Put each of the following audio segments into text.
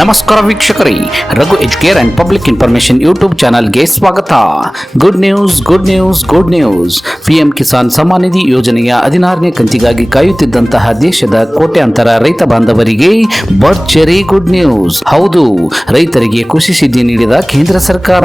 ನಮಸ್ಕಾರ ವೀಕ್ಷಕರೇ. Raghu educare and public information YouTube ಚಾನಲ್ಗೆ ಸ್ವಾಗತ. Good news good news good news PM Kisan Samman Nidhi ಯೋಜನೆಯ ಹದಿನಾರನೇ ಕಂತಿಗಾಗಿ ಕಾಯುತ್ತಿದ್ದಂತಹ ದೇಶದ ಕೋಟ್ಯಾಂತರ ರೈತ ಬಾಂಧವರಿಗೆ ಭರ್ಜರಿ ಗುಡ್ ನ್ಯೂಸ್ ಹೌದು, ರೈತರಿಗೆ ಖುಷಿ ಸಿದ್ಧಿ ನೀಡಿದ ಕೇಂದ್ರ ಸರ್ಕಾರ.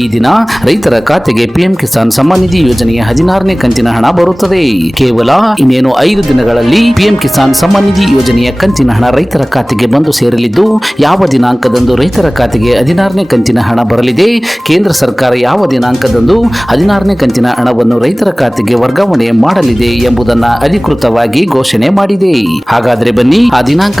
ಈ ದಿನ ರೈತರ ಖಾತೆಗೆ ಪಿಎಂ ಕಿಸಾನ್ ಸಮ್ಮಾನ್ ನಿಧಿ ಯೋಜನೆಯ ಹದಿನಾರನೇ ಕಂತಿನ ಹಣ ಬರುತ್ತದೆ. ಕೇವಲ ಇನ್ನೇನು ಐದು ದಿನಗಳಲ್ಲಿ ಪಿಎಂ ಕಿಸಾನ್ ಸಮ್ಮಾನ್ ನಿಧಿ ಯೋಜನೆಯ ಕಂತಿನ ಹಣ ರೈತರ ಖಾತೆಗೆ ಬಂದು ಸೇರಲಿದ್ದು ಯಾವ ದಿನಾಂಕದಂದು ರೈತರ ಖಾತೆಗೆ ಹದಿನಾರನೇ ಕಂತಿನ ಹಣ ಬರಲಿದೆ? ಕೇಂದ್ರ ಸರ್ಕಾರ ಯಾವ ದಿನಾಂಕದಂದು ಹದಿನಾರನೇ ಕಂತಿನ ಹಣವನ್ನು ರೈತರ ಖಾತೆಗೆ ವರ್ಗಾವಣೆ ಮಾಡಲಿದೆ ಎಂಬುದನ್ನ ಅಧಿಕೃತವಾಗಿ ಘೋಷಣೆ ಮಾಡಿದೆ. ಹಾಗಾದ್ರೆ ಬನ್ನಿ, ಆ ದಿನಾಂಕ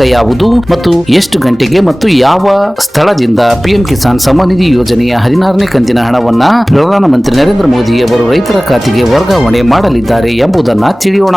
ಯಾವುದು ಮತ್ತು ಎಷ್ಟು ಗಂಟೆಗೆ ಮತ್ತು ಯಾವ ಸ್ಥಳದಿಂದ ಪಿಎಂ ಕಿಸಾನ್ ನಿಧಿ ಯೋಜನೆಯ ಹದಿನಾರನೇ ಕಂತಿನ ಹಣವನ್ನ ಪ್ರಧಾನಮಂತ್ರಿ ನರೇಂದ್ರ ಮೋದಿ ಅವರು ರೈತರ ಖಾತೆಗೆ ವರ್ಗಾವಣೆ ಮಾಡಲಿದ್ದಾರೆ ಎಂಬುದನ್ನ ತಿಳಿಯೋಣ.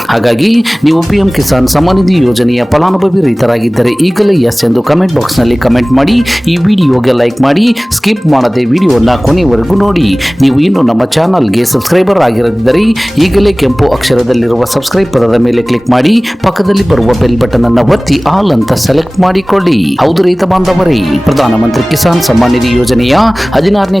ಹಾಗಾಗಿ, ನೀವು ಪಿಎಂ ಕಿಸಾನ್ ನಿಧಿ ಯೋಜನೆಯ ಫಲಾನುಭವಿ ರೈತರಾಗಿದ್ದರೆ ಈಗಲೇ ಎಸ್ ಎಂದು ಕಮೆಂಟ್ ಬಾಕ್ಸ್ನಲ್ಲಿ ಕಮೆಂಟ್ ಮಾಡಿ, ಈ ವಿಡಿಯೋಗೆ ಲೈಕ್ ಮಾಡಿ ಸ್ಕಿಪ್ ಮಾಡದೆ ವಿಡಿಯೋನ ಕೊನೆವರೆಗೂ ನೋಡಿ. ನೀವು ಇನ್ನು ನಮ್ಮ ಚಾನಲ್ಗೆ ಸಬ್ಸ್ಕ್ರೈಬರ್ ಆಗಿರದಿದ್ದರೆ ಈಗಲೇ ಕೆಂಪು ಅಕ್ಷರದಲ್ಲಿರುವ ಸಬ್ಸ್ಕ್ರೈಬ್ ಪದದ ಮೇಲೆ ಕ್ಲಿಕ್ ಮಾಡಿ, ಪಕ್ಕದಲ್ಲಿ ಬರುವ ಬೆಲ್ ಬಟನ್ ಅನ್ನು ಒತ್ತಿ ಆಲ್ ಅಂತ ಸೆಲೆಕ್ಟ್ ಮಾಡಿಕೊಳ್ಳಿ. ಹೌದು ರೈತ ಬಾಂಧವರೇ, ಪ್ರಧಾನಮಂತ್ರಿ ಕಿಸಾನ್ ಸಮ್ಮಾನ್ ನಿಧಿ ಯೋಜನೆಯ ಹದಿನಾರನೇ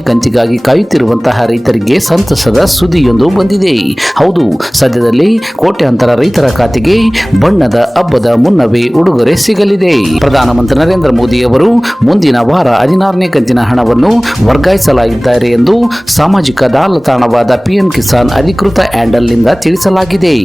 ಕಂತಿಗಾಗಿ ಕಾಯುತ್ತಿರುವಂತಹ ರೈತರಿಗೆ ಸಂತಸದ ಸುದ್ದಿಯೊಂದು ಬಂದಿದೆ. ಹೌದು, ಸದ್ಯದಲ್ಲಿ ಕೋಟ್ಯಾಂತರ ರೈತರ ಖಾತೆಗೆ ಬಣ್ಣದ ಹಬ್ಬದ ಮುನ್ನವೇ ಉಡುಗೊರೆ ಸಿಗಲಿದೆ. ಪ್ರಧಾನಮಂತ್ರಿ ನರೇಂದ್ರ ಮೋದಿ ಅವರು ಮುಂದಿನ ವಾರ ಹದಿನಾರನೇ ಕಂತಿನ ಹಣವನ್ನು ವರ್ಗಾಯಿಸಲಾಗಿದ್ದಾರೆ ಎಂದು ಸಾಮಾಜಿಕ ಜಾಲತಾಣವಾದ ಪಿಎಂ ಕಿಸಾನ್ ಅಧಿಕೃತ ಹ್ಯಾಂಡಲ್ನಿಂದ ತಿಳಿಸಲಾಗಿದೆ.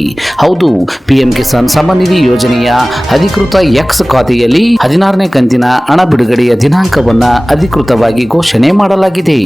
ಹೌದು, ಪಿಎಂ ಕಿಸಾನ್ ಸಮನಿಧಿ ನಿಧಿ ಯೋಜನೆಯ ಅಧಿಕೃತ ಎಕ್ಸ್ ಖಾತೆಯಲ್ಲಿ ಹದಿನಾರನೇ ಕಂತಿನ ಹಣ ಬಿಡುಗಡೆಯ ದಿನಾಂಕವನ್ನು ಅಧಿಕೃತವಾಗಿ ಘೋಷಣೆ ಮಾಡಲಾಗಿದೆ.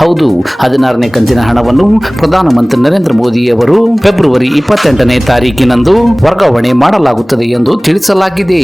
ಹೌದು, ಹದಿನಾರನೇ ಕಂತಿನ ಹಣವನ್ನು ಪ್ರಧಾನಮಂತ್ರಿ ನರೇಂದ್ರ ಮೋದಿ ಅವರು ಫೆಬ್ರವರಿ ಇಪ್ಪತ್ತೆಂಟನೇ ತಾರೀಕಿನಂದು ವರ್ಗಾವಣೆ ಮಾಡಲಾಗುತ್ತದೆ ಎಂದು ತಿಳಿಸಲಾಗಿದೆ.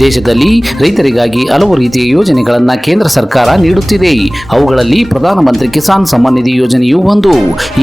ದೇಶದಲ್ಲಿ ರೈತರಿಗಾಗಿ ಹಲವು ರೀತಿಯ ಯೋಜನೆಗಳನ್ನು ಕೇಂದ್ರ ಸರ್ಕಾರ ನೀಡುತ್ತಿದೆ. ಅವುಗಳಲ್ಲಿ ಪ್ರಧಾನಮಂತ್ರಿ ಕಿಸಾನ್ ಸಮ್ಮಾನ್ ನಿಧಿ ಯೋಜನೆಯೂ ಒಂದು.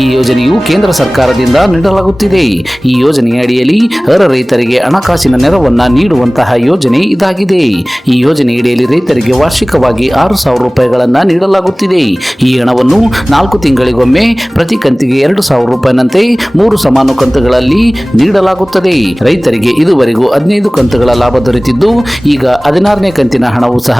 ಈ ಯೋಜನೆಯು ಕೇಂದ್ರ ಸರ್ಕಾರದಿಂದ ನೀಡಲಾಗುತ್ತಿದೆ. ಈ ಯೋಜನೆಯ ಅಡಿಯಲ್ಲಿ ಅರ್ಹ ರೈತರಿಗೆ ಹಣಕಾಸಿನ ನೆರವನ್ನು ನೀಡುವಂತಹ ಯೋಜನೆ ಇದಾಗಿದೆ. ಈ ಯೋಜನೆಯಡಿಯಲ್ಲಿ ರೈತರಿಗೆ ವಾರ್ಷಿಕವಾಗಿ ಆರು ಸಾವಿರ ರೂಪಾಯಿಗಳನ್ನು ನೀಡಲಾಗುತ್ತಿದೆ. ಈ ಹಣವನ್ನು ನಾಲ್ಕು ತಿಂಗಳಿಗೊಮ್ಮೆ ಪ್ರತಿ ಕಂತಿಗೆ ಎರಡು ಸಾವಿರ ರೂಪಾಯಿನಂತೆ ಮೂರು ಸಮಾನ ಕಂತುಗಳಲ್ಲಿ ನೀಡಲಾಗುತ್ತದೆ. ರೈತರಿಗೆ ಇದುವರೆಗೂ ಹದಿನೈದು ಕಂತುಗಳ ಲಾಭ ದೊರೆತಿದ್ದು, ಈಗ ಹದಿನಾರನೇ ಕಂತಿನ ಹಣವು ಸಹ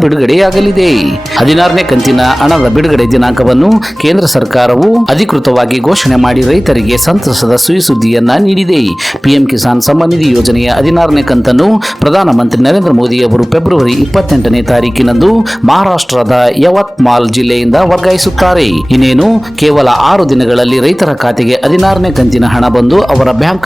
ಬಿಡುಗಡೆಯಾಗಲಿದೆ. ಹದಿನಾರನೇ ಕಂತಿನ ಹಣದ ಬಿಡುಗಡೆ ದಿನಾಂಕವನ್ನು ಕೇಂದ್ರ ಸರ್ಕಾರವು ಅಧಿಕೃತವಾಗಿ ಘೋಷಣೆ ಮಾಡಿ ರೈತರಿಗೆ ಸಂತಸದ ಸುಯಿಸುದ್ದಿಯನ್ನ ನೀಡಿದೆ. ಪಿಎಂ ಕಿಸಾನ್ ಸಮ್ಮಾನ್ ನಿಧಿ ಯೋಜನೆಯ ಹದಿನಾರನೇ ಕಂತನ್ನು ಪ್ರಧಾನಮಂತ್ರಿ ನರೇಂದ್ರ ಮೋದಿ ಅವರು ಫೆಬ್ರವರಿ ಇಪ್ಪತ್ತೆಂಟನೇ ತಾರೀಕಿನಂದು ಮಹಾರಾಷ್ಟ್ರದ ಯವತ್ಮಾಲ್ ಜಿಲ್ಲೆಯಿಂದ ವರ್ಗಾಯಿಸುತ್ತಾರೆ. ಇನ್ನೇನು, ಕೇವಲ ಆರು ದಿನಗಳಲ್ಲಿ ರೈತರ ಖಾತೆಗೆ ಹದಿನಾರನೇ ಕಂತಿನ ಹಣ ಬಂದು ಅವರ ಬ್ಯಾಂಕ್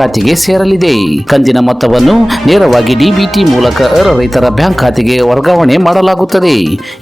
ಖಾತೆಗೆ ಸೇರಲಿದೆ. ಕಂತಿನ ಮೊತ್ತವನ್ನು ನೇರವಾಗಿ ಡಿಬಿಟಿ ಮೂಲಕ ಅರ ರೈತರ ಬ್ಯಾಂಕ್ ಖಾತೆಗೆ ವರ್ಗಾವಣೆ ಮಾಡಲಾಗುತ್ತದೆ.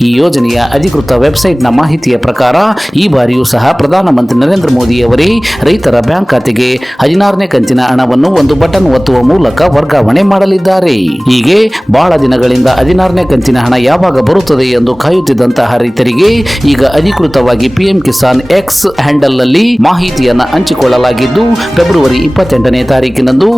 ಈ ಯೋಜನೆಯ ಅಧಿಕೃತ ವೆಬ್ಸೈಟ್ನ ಮಾಹಿತಿಯ ಪ್ರಕಾರ, ಈ ಬಾರಿಯೂ ಸಹ ಪ್ರಧಾನಮಂತ್ರಿ ನರೇಂದ್ರ ಮೋದಿ ಅವರೇ ರೈತರ ಬ್ಯಾಂಕ್ ಖಾತೆಗೆ ಹದಿನಾರನೇ ಕಂತಿನ ಹಣವನ್ನು ಒಂದು ಬಟನ್ ಒತ್ತುವ ಮೂಲಕ ವರ್ಗಾವಣೆ ಮಾಡಲಿದ್ದಾರೆ. ಹೀಗೆ ಬಹಳ ದಿನಗಳಿಂದ ಹದಿನಾರನೇ ಕಂತಿನ ಹಣ ಯಾವಾಗ ಬರುತ್ತದೆ ಎಂದು ಕಾಯುತ್ತಿದ್ದಂತಹ ರೈತರಿಗೆ ಈಗ ಅಧಿಕೃತವಾಗಿ ಪಿಎಂ ಕಿಸಾನ್ ಎಕ್ಸ್ ಹ್ಯಾಂಡಲ್ನಲ್ಲಿ ಮಾಹಿತಿಯನ್ನು ಹಂಚಿಕೊಳ್ಳಲಾಗಿದ್ದು, ಫೆಬ್ರವರಿ ಇಪ್ಪತ್ತೆಂಟನೇ ತಾರೀಕಿನಂದು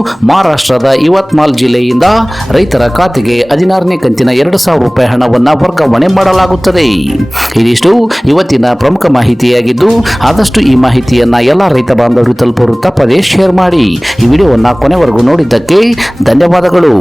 ಮಹಾರಾಷ್ಟ್ರದ ಯವತ್ಮಾಲ್ ಜಿಲ್ಲೆಯಿಂದ ರೈತರ ಖಾತೆಗೆ ಹದಿನಾರನೇ ಕಂತಿನ ಎರಡು ಸಾವಿರ ರೂಪಾಯಿ ಹಣವನ್ನು ವರ್ಗಾವಣೆ ಮಾಡಲಾಗುತ್ತದೆ ಇದಿಷ್ಟು ಇವತ್ತಿನ ಪ್ರಮುಖ ಮಾಹಿತಿಯಾಗಿದ್ದು ಆದಷ್ಟು ಈ ಮಾಹಿತಿಯನ್ನ ಎಲ್ಲ ರೈತ ಬಾಂಧವರು ತಲುಪರು ತಪ್ಪದೇ ಶೇರ್ ಮಾಡಿ ಈ ವಿಡಿಯೋವನ್ನು ಕೊನೆವರೆಗೂ ನೋಡಿದ್ದಕ್ಕೆ ಧನ್ಯವಾದಗಳು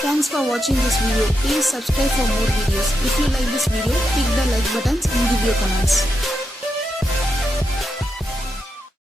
Thanks for watching this video. Please subscribe for more videos. If you like this video, click the like buttons and give your comments.